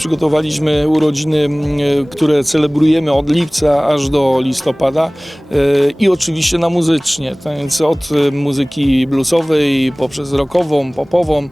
przygotowaliśmy urodziny, mm, które celebrujemy od lipca aż do listopada e, i oczywiście na muzycznie, tak więc od e, muzyki bluesowej poprzez rockową, popową,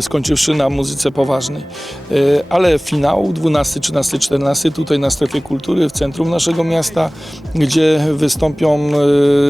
skończywszy na muzyce poważnej. E, Ale finał 12, 13, 14 tutaj na strefie kultury w centrum naszego miasta, gdzie wystąpią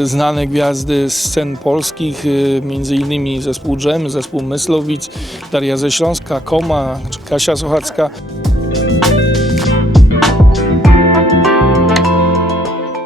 znane gwiazdy scen polskich, między innymi zespół Dżem, zespół Myslowic, Daria ze Śląska, Koma, Kasia Sochacka.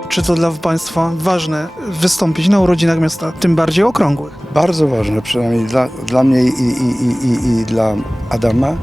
Czy to dla Państwa ważne wystąpić na urodzinach miasta, tym bardziej okrągłych? Bardzo ważne, przynajmniej dla, dla mnie i, i, i, i, i dla Adama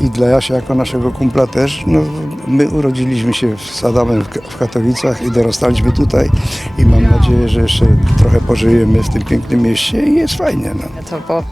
i dla Jasia jako naszego kumpla też. No, my urodziliśmy się z Adamem w, Ka- w Katowicach i dorastaliśmy tutaj i mam nadzieję, że jeszcze trochę pożyjemy w tym pięknym mieście i jest fajnie. No. To była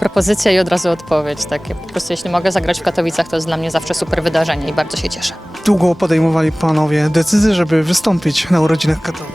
propozycja i od razu odpowiedź. Takie po prostu jeśli mogę zagrać w Katowicach, to jest dla mnie zawsze super wydarzenie i bardzo się cieszę. Długo podejmowali Panowie decyzję, żeby wystąpić na urodzinach Katowic.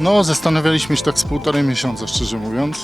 No, zastanawialiśmy się tak z półtorej miesiąca, szczerze mówiąc.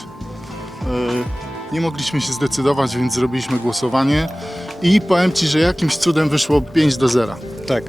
Nie mogliśmy się zdecydować, więc zrobiliśmy głosowanie i powiem Ci, że jakimś cudem wyszło 5 do 0. Tak,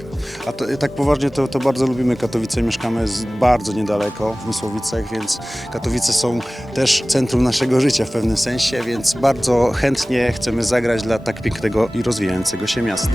a to, tak poważnie to, to bardzo lubimy Katowice, mieszkamy z, bardzo niedaleko w Mysłowicach, więc Katowice są też centrum naszego życia w pewnym sensie, więc bardzo chętnie chcemy zagrać dla tak pięknego i rozwijającego się miasta.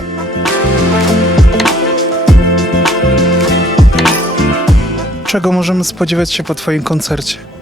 Czego możemy spodziewać się po Twoim koncercie?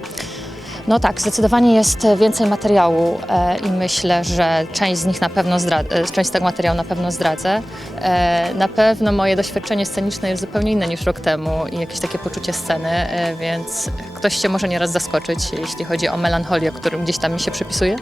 No tak, zdecydowanie jest więcej materiału e, i myślę, że część z nich na pewno zdradzę, część z tego materiału na pewno zdradzę. E, na pewno moje doświadczenie sceniczne jest zupełnie inne niż rok temu i jakieś takie poczucie sceny, e, więc ktoś się może nieraz zaskoczyć, jeśli chodzi o melancholię, którym gdzieś tam mi się przypisuje.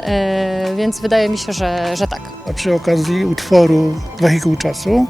E, więc wydaje mi się, że, że tak. A przy okazji utworu Wehikuł Czasu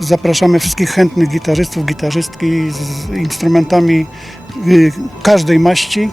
zapraszamy wszystkich chętnych gitarzystów, gitarzystki z instrumentami y, każdej maści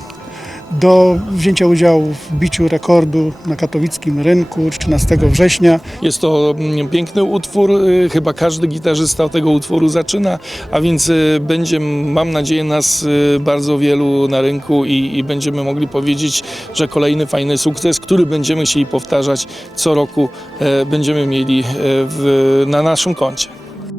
do wzięcia udziału w biciu rekordu na katowickim rynku 13 września. Jest to mm, piękny utwór, y, chyba każdy gitarzysta od tego utworu zaczyna, a więc y, będzie, mam nadzieję, nas y, bardzo wielu na rynku i, i będziemy mogli powiedzieć, że kolejny fajny sukces, który będziemy chcieli powtarzać co roku, e, będziemy mieli e, w, na naszym koncie.